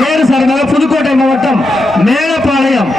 நேரு சார்பாக புதுக்கோட்டை மாவட்டம் மேலப்பாளையம்.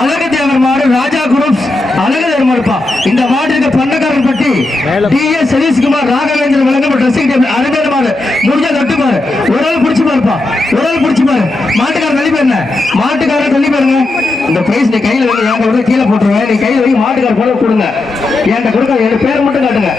அழகு தேவர் மாடு ராஜா குரூப்ஸ் அழகு தேவர் மாடுப்பா இந்த மாட்டிற்கு பண்ணக்காரன் பட்டி டி எஸ் சதீஷ்குமார் ராகவேந்திரன் வழங்கப்பட்ட ட்ரெஸ்ஸிங் டேபிள். அருமையான மாடு. முடிஞ்ச தட்டு பாரு. ஒரு ஆள் பிடிச்சு பாருப்பா ஒரு ஆள் பாரு. மாட்டுக்காரன் தள்ளி பாருங்க மாட்டுக்காரன் தள்ளி பாருங்க இந்த பிரைஸ் நீ கையில் வைங்க. என் கூட கீழே போட்டுருவேன். நீ கையில் வைங்க. மாட்டுக்கார போல கொடுங்க. என்கிட்ட கொடுக்க என் பேர் மட்டும் காட்டுங்க.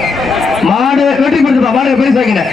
மாடு வெற்றி கொடுத்துப்பா மாடு பிரைஸ் வைக்கிங்க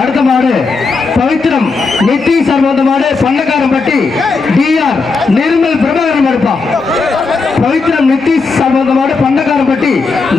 அடுத்த மாடு. பவித்ரம் நிதிஷ் சர்வந்த மாடு பட்டி டிஆர் நிர்மல் பிரபாகரன் மாடுப்பா பவித்ரம் நெத்தி சர்வந்த மாடு பண்ணக்காரம்பட்டி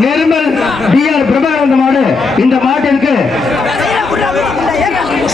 நிர்மல் டிஆர் பிரபாகரன் மாடு. இந்த மாட்டிற்கு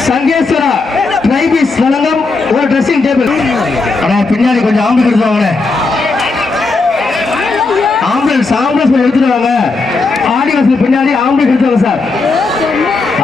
சங்கேஸ்வரா ட்ரைபிஸ் வழங்கம் ஒரு ட்ரெஸ்ஸிங் டேபிள் அண்ணா பின்னாடி கொஞ்சம் ஆம்பு கொடுத்தாங்க ஆம்புலன்ஸ் ஆம்புலன்ஸ் எடுத்துட்டு வாங்க. ஆடியன்ஸ் பின்னாடி ஆம்புலன்ஸ் எடுத்துவாங்க சார்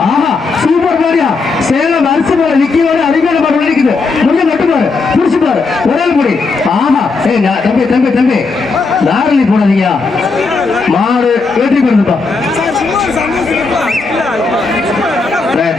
ஆஹா சூப்பர் மாரியா சேலம் அரிசி போல நிக்கியோட அருமையான மாடு நிக்குது முடிஞ்ச நட்டு பாரு புடிச்சு பாரு ஒரே முடி ஆஹா ஏய் நான் தம்பி தம்பி தம்பி நாரலி போடாதீங்க. மாடு வெற்றி பெறுதுப்பா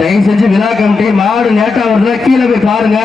தயவு செஞ்சு விழா கமிட்டி மாடு லேட்டா வருது கீழே போய் பாருங்க.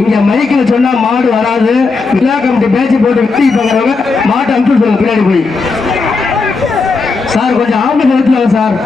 இங்க மைக்கில் சொன்னா மாடு வராது. விழா கமிட்டி பேச்சு போட்டு வித்தி பாக்குறவங்க மாட்டை அனுப்பிச்சு சொல்லுங்க பின்னாடி போய். சார் கொஞ்சம் ஆம்பளை எடுத்துவாங்க சார்.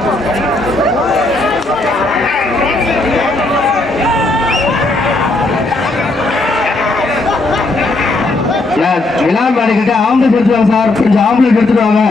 சார், விழா மேடை கிட்ட ஆம்புலன்ஸ் எடுத்துவாங்க சார். கொஞ்சம் ஆம்புலன்ஸ் எடுத்துட்டு வாங்க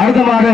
அடுத்த மாடு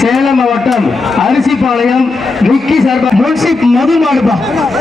சேலம் மாவட்டம் அரிசிபாளையம் விக்கி சார்பா முன்சி மது மாடுப்பா.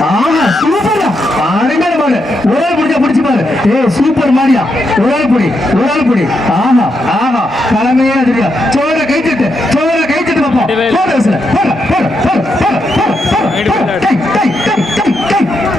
ஆமா சூப்பர்டா அருமையான மாடு. ஆள் பிடிச்சா பிடிச்சு பாரு. ஏய் சூப்பர் மாடியா. ஆள் பிடி ஆள் பிடி. ஆஹா ஆஹா. கிளமையே தெரியா சோழ கை தட்டு சோழ கை தட்டு பாப்பா போட வயசுல போட போட போட போட போட போட. போட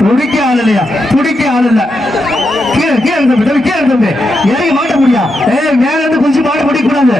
பிடிக்க ஆள் இல்லையா? பிடிக்க ஆள் இல்ல. கீழே கீழே தம்பி தம்பி கீழே தம்பி. இறங்கி மாட்ட முடியா ஏய் மேல இருந்து குச்சி மாட்ட பிடிக்க கூடாது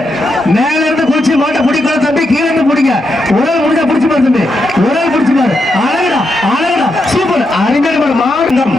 மேல இருந்து குச்சி மாட்ட பிடிக்கூடாது தம்பி. கீழே இருந்து பிடிக்க உடல் முடிஞ்சா பிடிச்சு பாரு தம்பி. உடல் பிடிச்சு பாரு. அழகுடா அழகுடா. சூப்பர். அருமையான ஒரு மாவட்டம்.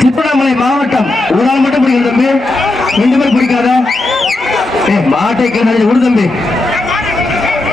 திருவண்ணாமலை மாவட்டம். ஒரு ஆள் மட்டும் பிடிக்கும் தம்பி. ரெண்டு பேர் பிடிக்காதா? ஏய் மாட்டை கேட்டாலே விடு தம்பி.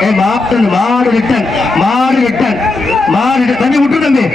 ஏய் மாட்டு மாடு ரிட்டன் மாடு ரிட்டன் மாடு return. தம்பி விட்டு தம்பி.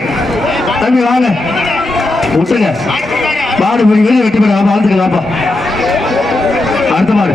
தம்பி வாங்க. விட்டுங்க பாடு முடிவு வெற்றி வெட்டி போய் அடுத்த மாடு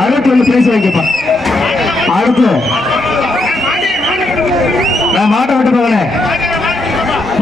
அறுபத்தி ஒண்ணு பிரைஸ் வைக்கப்பா அடுத்து. நான் மாட்டை விட்டு போகிறேன்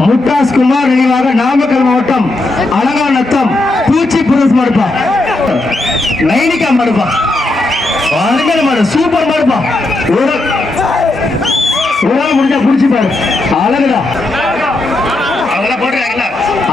முட்டாஸ் குமார் நினைவாக நாமக்கல் மாவட்டம் அலங்காநத்தம் பூச்சி புரஸ் மாடுப்பா. நைனிகா மாடுப்பா. அருமையான மாடு சூப்பர் மாடுப்பா. ஒரு ஒரு ஆள் முடிஞ்சா புடிச்சு பாரு. அழகுடா அதெல்லாம் போட்டுருக்காங்களா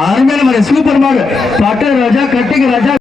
அருமையான மாடு சூப்பர் மாடு. பட்டு ராஜா கட்டிக்கு ராஜா